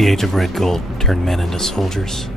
The age of red gold turned men into soldiers,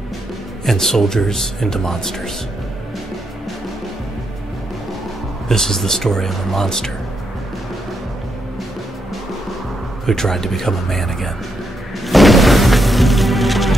and soldiers into monsters. This is the story of a monster who tried to become a man again.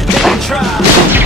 They try,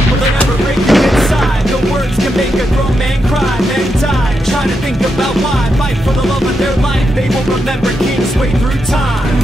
but they'll never break you inside. The words can make a grown man cry. Men die, try to think about why. Fight for the love of their life. They will remember Kingsway through time.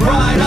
Ride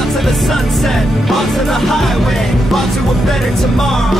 highway, on to a better tomorrow.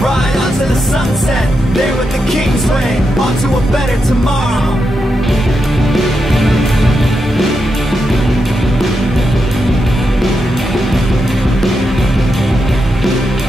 Ride onto the sunset, there with the Kingsway, on to a better tomorrow.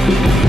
We'll